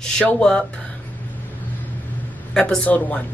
Show Up, episode one.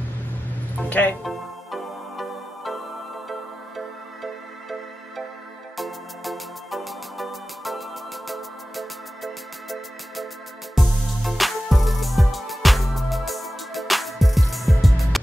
Okay?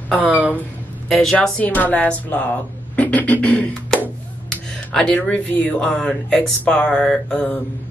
Um, as y'all seen my last vlog, I did a review on Xbar um,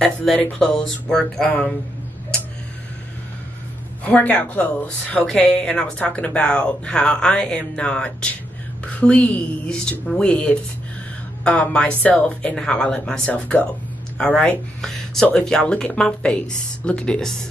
athletic clothes work um, workout clothes, okay? And I was talking about how I am not pleased with uh, myself and how I let myself go. All right. So if y'all look at my face, look at this.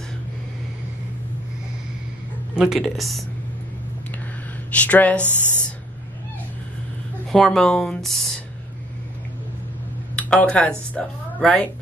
Look at this. Stress, hormones, all kinds of stuff, right?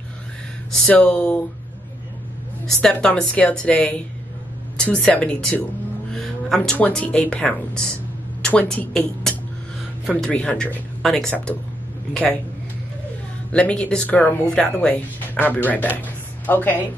So, stepped on a scale today, 272. I'm 28 pounds. 28 from 300. Unacceptable. Okay? Let me get this girl moved out of the way. I'll be right back. Okay?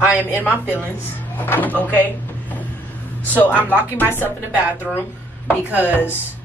I am in my feelings. Okay? So I'm locking myself in the bathroom because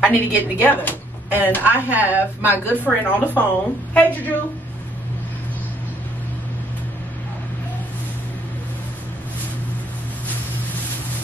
I need to get together. And I have my good friend on the phone. Hey, Juju.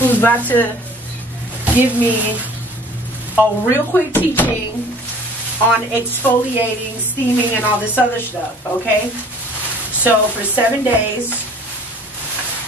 Who's about to give me a real quick teaching on exfoliating, steaming, and all this other stuff, okay? So for seven days,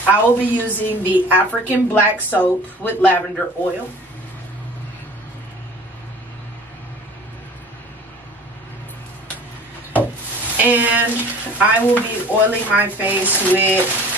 I will be using the African black soap with lavender oil. And I will be oiling my face with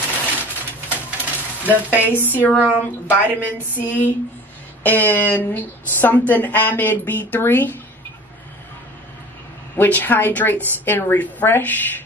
the face serum, vitamin C, and something amid B3, which hydrates and refresh.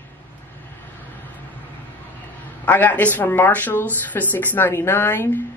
I got this from Marshalls for $6.99.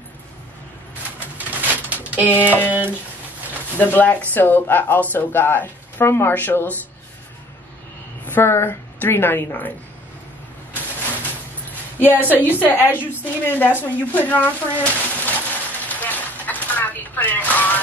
And the black soap I also got from Marshalls for $3.99. Yeah, so you said as you steaming, that's when you put it on, friend? Yeah, that's when I be putting it on.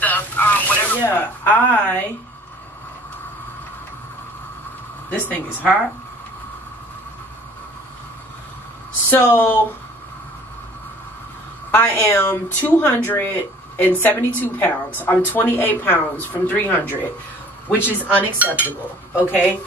Stuff, um, whatever. Yeah, I... This thing is hot. So, I am 272 pounds. I'm 28 pounds from 300, which is unacceptable, okay?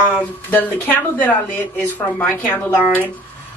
Um, the, the candle that I lit is from my candle line.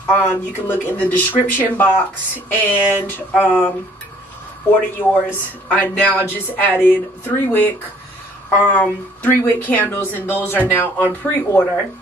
Um, you can look in the description box and um, order yours. I now just added three wick, um, three wick candles, and those are now on pre-order.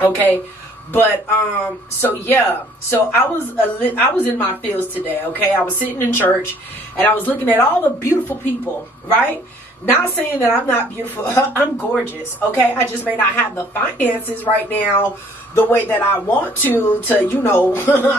Okay, but um, so yeah, so I was I was in my fields today. Okay, I was sitting in church, and I was looking at all the beautiful people, right? Not saying that I'm not beautiful. I'm gorgeous. Okay. I just may not have the finances right now the way that I want to, to, you know,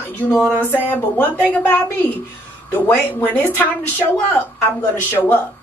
you know what I'm saying? But one thing about me, the way, when it's time to show up, I'm going to show up.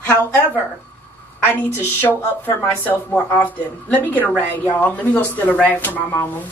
However, I need to show up for myself more often. Let me get a rag, y'all. Let me go steal a rag from my mama.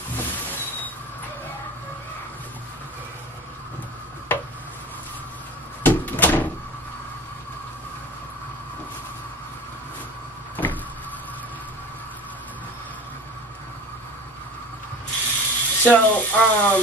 So, um,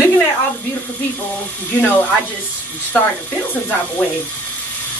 looking at all the beautiful people, you know, I just started to feel some type of way.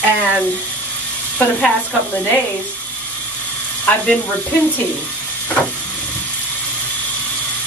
And for the past couple of days, I've been repenting.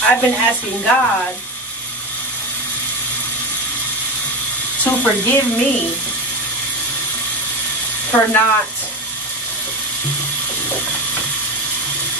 I've been asking God to forgive me for not,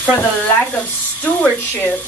for the lack of stewardship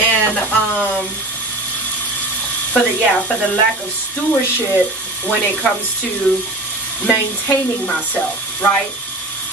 and um for the yeah for the lack of stewardship when it comes to maintaining myself right?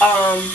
Um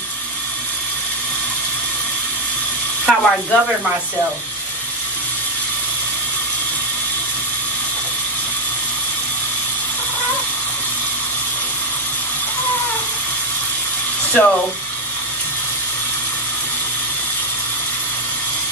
how i govern myself. So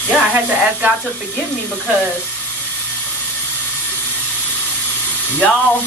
yeah, I had to ask God to forgive me because y'all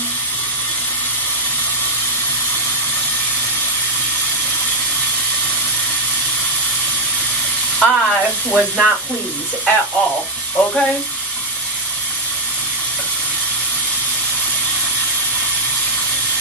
I was not pleased at all. Okay?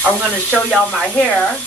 I'm going to show y'all my hair.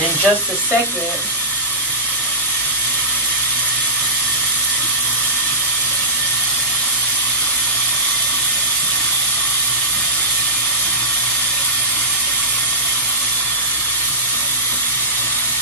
In just a second.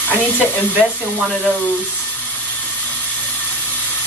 I need to invest in one of those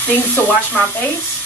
things to wash my face.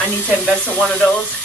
I need to invest in one of those.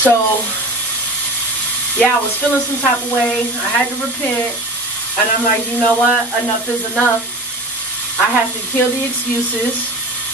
So, yeah, I was feeling some type of way. I had to repent. And I'm like, you know what? Enough is enough. I have to kill the excuses.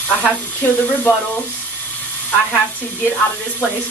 I have to kill the rebuttals. I have to get out of this place.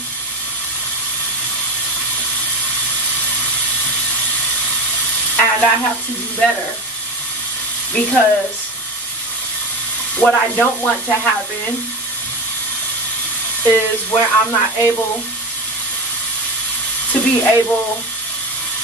And I have to do better because what I don't want to happen is where I'm not able be able,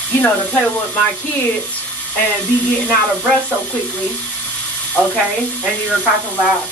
you know, to play with my kids and be getting out of breath so quickly. Okay? And you're talking about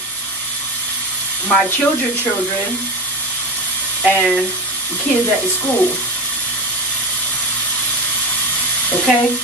my children, children, and kids at the school. Okay?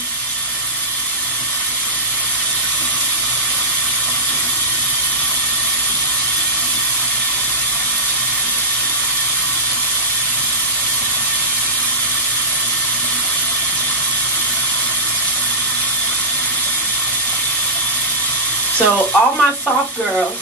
So all my soft girls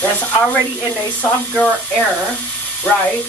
that's already in a soft girl era, right?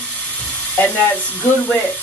And that's good with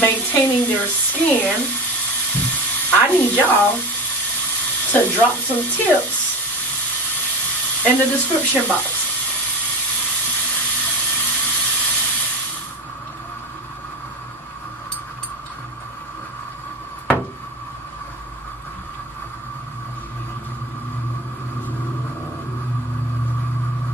maintaining their skin. I need y'all to drop some tips in the description box.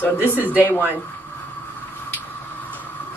So this is day one.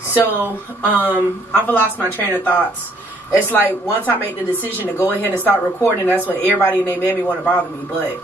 So um, I've lost my train of thoughts. It's like once I make the decision to go ahead and start recording, that's when everybody and they made me want to bother me. But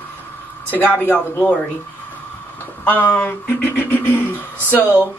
to God be all the glory. Um, so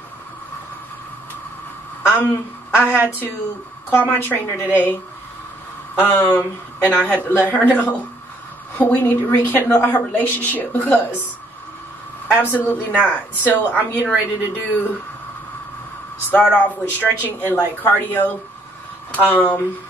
I'm I had to call my trainer today, um, and I had to let her know we need to rekindle our relationship because Absolutely not. So I'm getting ready to do start off with stretching and like cardio. Um,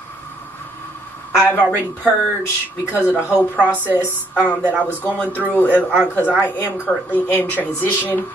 I've already purged because of the whole process um, that I was going through because uh, I am currently in transition.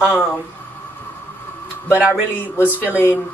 Um, but I really was feeling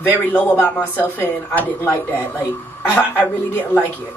very low about myself and I didn't like that. Like I, I really didn't like it.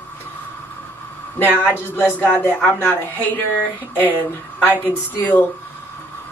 Now I just bless God that I'm not a hater and I can still,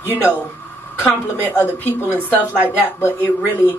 you know, compliment other people and stuff like that. But it really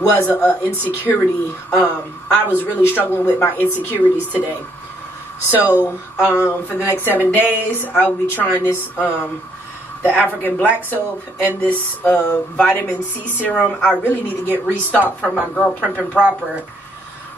was a, a insecurity. Um, I was really struggling with my insecurities today. So um, for the next seven days, I will be trying this um, the African black soap and this uh, vitamin C serum. I really need to get restocked from my girl Primping Proper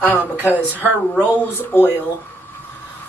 um, because her rose oil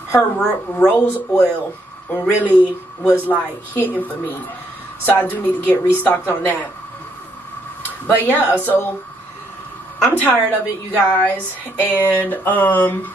her ro- rose oil really was like hitting for me. So I do need to get restocked on that. But yeah, so I'm tired of it, you guys. And um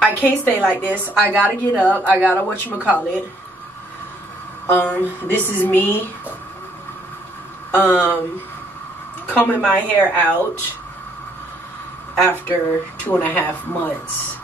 I can't stay like this. I gotta get up. I gotta what you call it. Um, this is me um combing my hair out after two and a half months.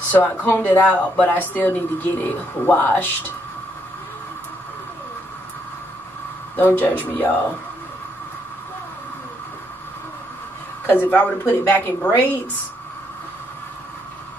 So I combed it out, but I still need to get it washed. Don't judge me, y'all. Because if I were to put it back in braids,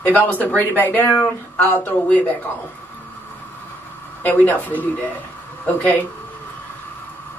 if I was to braid it back down, I'll throw a wig back on. And we're not going to do that. Okay?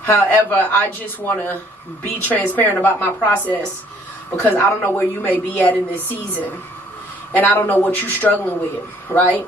However, I just want to be transparent about my process because I don't know where you may be at in this season. And I don't know what you're struggling with, right?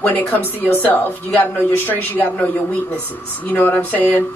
When it comes to yourself, you got to know your strengths, you got to know your weaknesses. You know what I'm saying?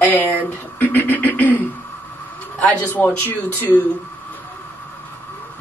And I just want you to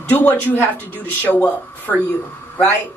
do what you have to do to show up for you, right?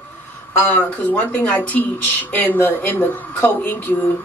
Because uh, one thing I teach in the in the co-incu,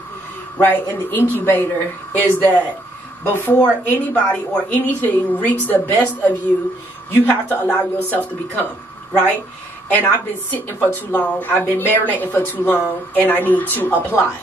right, in the incubator is that before anybody or anything reaps the best of you, you have to allow yourself to become, right? And I've been sitting for too long. I've been marinating for too long, and I need to apply.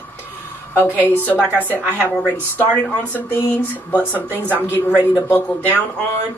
Okay, so like I said, I have already started on some things, but some things I'm getting ready to buckle down on.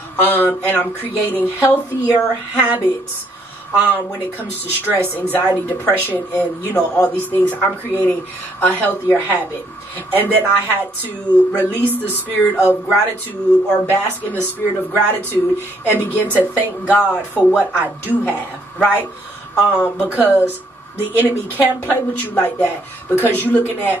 Um, and I'm creating healthier habits um, when it comes to stress, anxiety, depression, and you know, all these things. I'm creating a healthier habit. And then I had to release the spirit of gratitude or bask in the spirit of gratitude and begin to thank God for what I do have, right? Um, because the enemy can't play with you like that because you're looking at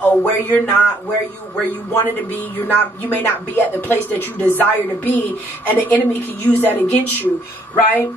oh where you're not where you where you wanted to be you're not you may not be at the place that you desire to be and the enemy can use that against you right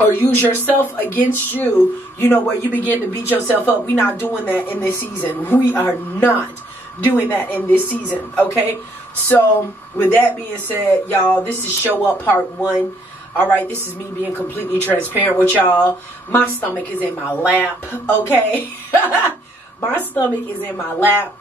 or use yourself against you you know where you begin to beat yourself up we're not doing that in this season we are not doing that in this season okay so with that being said y'all this is show up part one all right, this is me being completely transparent with y'all. My stomach is in my lap, okay? my stomach is in my lap.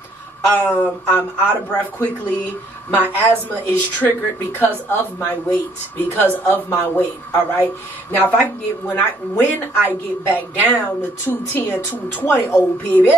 Um, I'm out of breath quickly. My asthma is triggered because of my weight. Because of my weight. All right. Now, if I get when I when I get back down to 210, 220, old baby,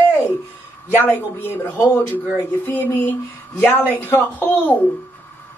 y'all ain't gonna be able to hold you, girl. You feel me? Y'all ain't who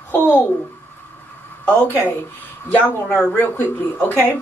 who. Okay. Y'all gonna learn real quickly, okay?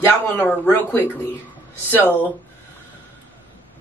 Y'all gonna learn real quickly. So,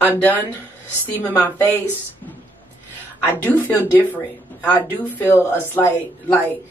I'm done steaming my face. I do feel different. I do feel a slight, like,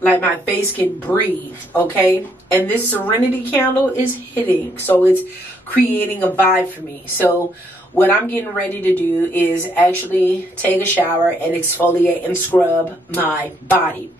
like my face can breathe, okay? And this Serenity candle is hitting. So, it's creating a vibe for me. So, what I'm getting ready to do is actually take a shower and exfoliate and scrub my body.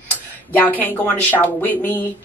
Y'all can't go in the shower with me.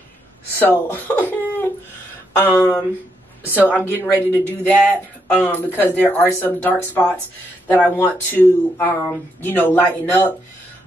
So, um, so I'm getting ready to do that um, because there are some dark spots that I want to, um, you know, lighten up.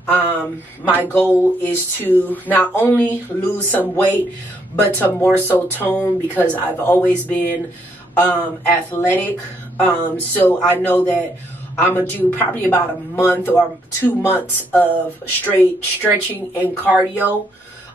Um, my goal is to not only lose some weight, but to more so tone because I've always been um, athletic. Um, so I know that I'm gonna do probably about a month or two months of straight stretching and cardio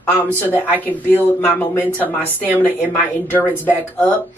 um, so that I can build my momentum, my stamina, and my endurance back up.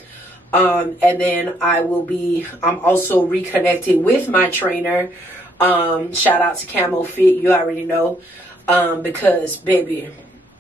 Um, and then I will be, I'm also reconnecting with my trainer. Um, shout out to Camo Fit, you already know. Um, because, baby,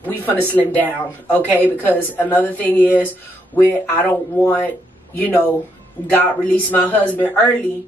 we finna slim down, okay? Because another thing is, where I don't want you know, God release my husband early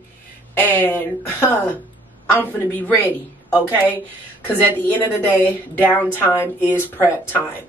and huh, I'm gonna be ready, okay? Because at the end of the day, downtime is prep time.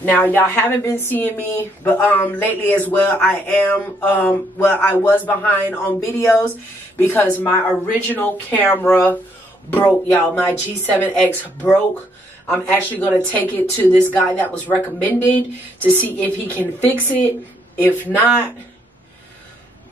Now, y'all haven't been seeing me, but um, lately as well, I am, um, well, I was behind on videos because my original camera broke, y'all. My G7X broke. I'm actually going to take it to this guy that was recommended to see if he can fix it. If not,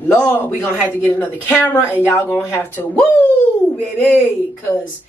Lord, we gonna have to get another camera and y'all gonna have to woo baby because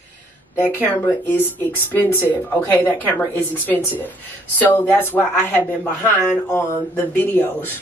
that camera is expensive okay? That camera is expensive. So that's why I have been behind on the videos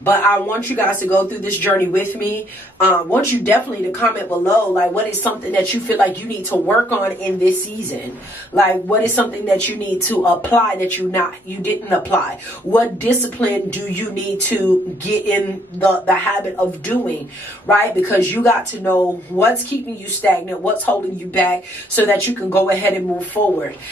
but I want you guys to go through this journey with me. Um, I want you definitely to comment below, like, what is something that you feel like you need to work on in this season? Like, what is something that you need to apply that you not you didn't apply? What discipline do you need to get in the the habit of doing? Right, because you got to know what's keeping you stagnant, what's holding you back, so that you can go ahead and move forward.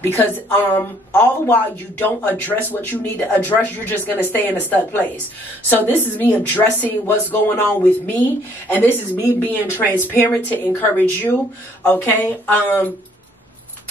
Because um, all the while you don't address what you need to address, you're just gonna stay in a stuck place. So this is me addressing what's going on with me. And this is me being transparent to encourage you. Okay. Um,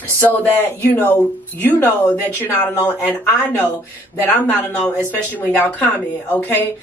so that you know you know that you're not alone and i know that i'm not alone especially when y'all comment okay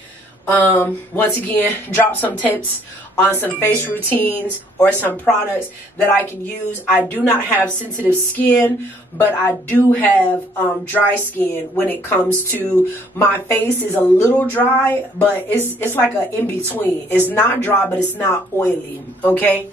um once again drop some tips on some face routines or some products that I can use. I do not have sensitive skin, but I do have um, dry skin when it comes to my face is a little dry, but it's it's like a in between. It's not dry, but it's not oily. Okay.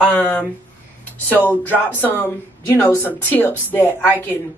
Um, so drop some, you know, some tips that I can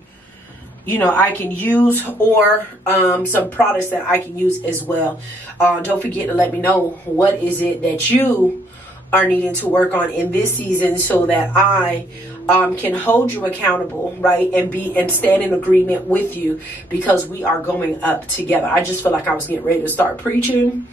you know I can use or um, some products that I can use as well. Uh, don't forget to let me know what is it that you are needing to work on in this season so that I um, can hold you accountable, right, and be and stand in agreement with you because we are going up together. I just feel like I was getting ready to start preaching,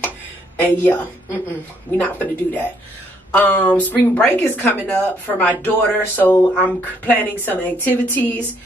and yeah, we're not going to do that. Um, spring break is coming up for my daughter, so I'm planning some activities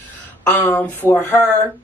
um, for her.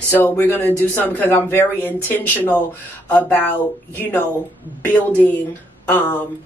So we're going to do something because I'm very intentional about, you know, building um,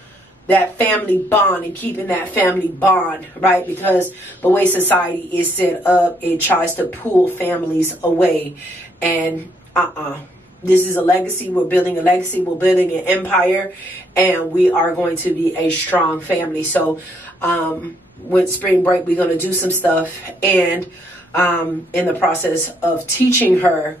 that family bond and keeping that family bond, right? Because the way society is set up, it tries to pull families away. And uh-uh. This is a legacy. We're building a legacy. We're building an empire. And we are going to be a strong family. So um, with spring break, we're going to do some stuff. And um, in the process of teaching her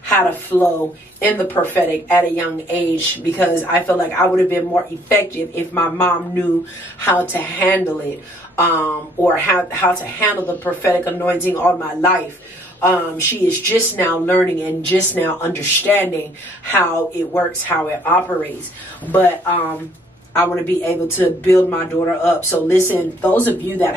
how to flow in the prophetic at a young age because I feel like I would have been more effective if my mom knew how to handle it um, or how, how to handle the prophetic anointing all my life. Um, she is just now learning and just now understanding how it works, how it operates. But um, I want to be able to build my daughter up. So listen, those of you that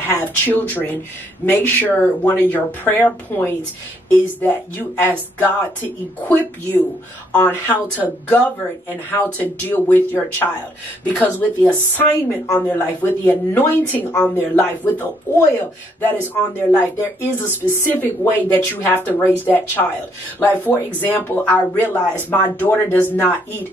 have children, make sure one of your prayer points is that you ask God to equip you on how to govern and how to deal with your child. Because with the assignment on their life, with the anointing on their life, with the oil that is on their life, there is a specific way that you have to raise that child. Like, for example, I realized my daughter does not eat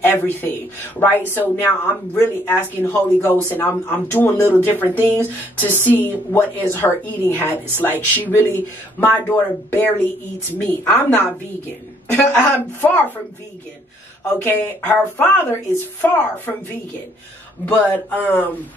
everything, right? So now I'm really asking Holy Ghost and I'm, I'm doing little different things to see what is her eating habits. Like, she really, my daughter barely eats meat. I'm not vegan. I'm far from vegan. Okay. Her father is far from vegan. But, um,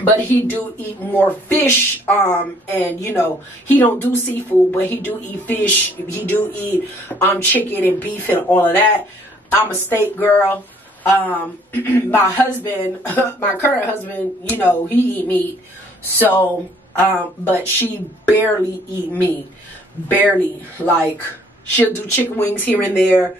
but he do eat more fish um and you know he don't do seafood but he do eat fish he do eat um chicken and beef and all of that i'm a steak girl um my husband my current husband you know he eat meat. So um but she barely eat meat. Barely. Like she'll do chicken wings here and there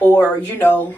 or you know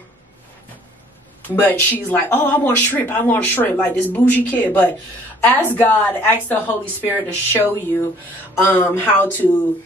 but she's like oh i want shrimp. I want shrimp. Like this bougie kid. But ask god ask the holy spirit to show you um how to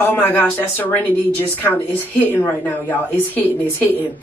oh my gosh that serenity just kind of is hitting right now y'all it's hitting it's hitting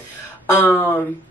um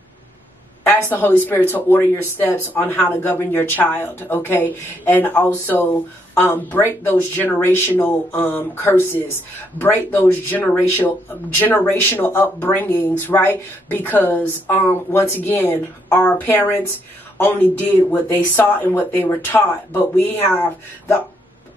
ask the Holy Spirit to order your steps on how to govern your child, okay? And also um, break those generational um, curses, break those generational generational upbringings, right? Because um, once again, our parents only did what they saw and what they were taught, but we have the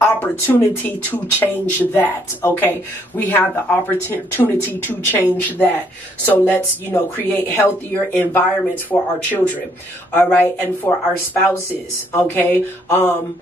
opportunity to change that. Okay. We have the opportunity to change that. So let's, you know, create healthier environments for our children. All right. And for our spouses. Okay. Um,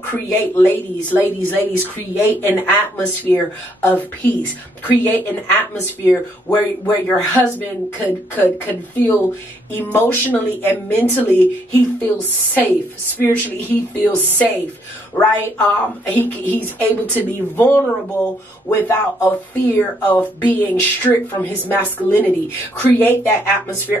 create ladies ladies ladies create an atmosphere of peace. Create an atmosphere where where your husband could could could feel emotionally and mentally he feels safe. Spiritually he feels safe right? Um he he's able to be vulnerable without a fear of being stripped from his masculinity. Create that atmosphere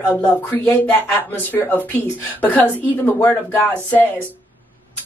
of love. Create that atmosphere of peace. Because even the word of god says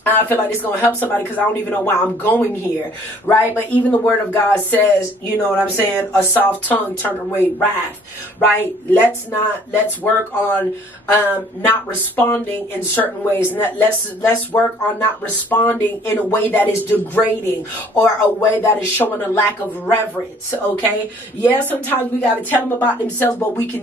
I feel like it's going to help somebody because I don't even know why I'm going here, right? But even the word of God says, you know what I'm saying? A soft tongue turned away wrath, right? Let's not, let's work on um, not responding in certain ways. Let's, let's work on not responding in a way that is degrading or a way that is showing a lack of reverence, okay? Yeah, sometimes we got to tell them about themselves, but we can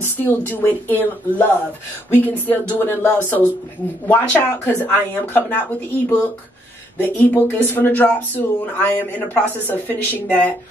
still do it in love. We can still do it in love. So watch out because I am coming out with the ebook ebook. The ebook is going to drop soon. I am in the process of finishing that.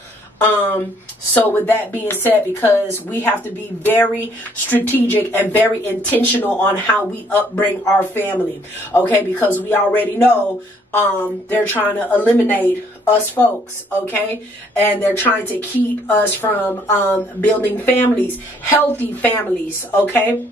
Um, so with that being said, because we have to be very strategic and very intentional on how we upbring our family. Okay, because we already know um, they're trying to eliminate us folks, okay? And they're trying to keep us from um, building families, healthy families, okay?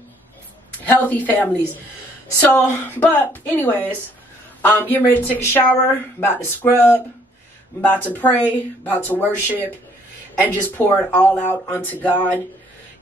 Healthy families. So, but anyways, I'm getting ready to take a shower, about to scrub, I'm about to pray, about to worship, and just pour it all out unto God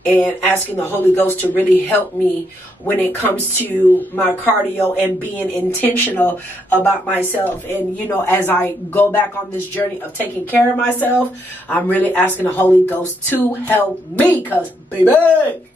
and asking the Holy Ghost to really help me when it comes to my cardio and being intentional about myself. And, you know, as I go back on this journey of taking care of myself, I'm really asking the Holy Ghost to help me because, baby,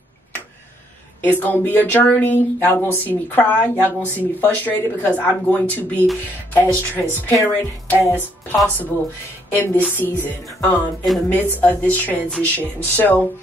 it's gonna be a journey. Y'all gonna see me cry. Y'all gonna see me frustrated because I'm going to be as transparent as possible in this season, um, in the midst of this transition. So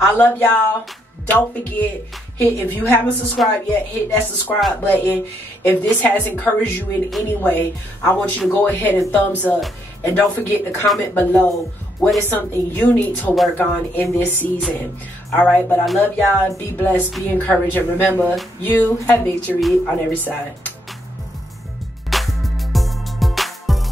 I love y'all. Don't forget, hit if you haven't subscribed yet, hit that subscribe button. If this has encouraged you in any way, I want you to go ahead and thumbs up. And don't forget to comment below what is something you need to work on in this season. All right, but I love y'all. Be blessed, be encouraged, and remember, you have victory on every side.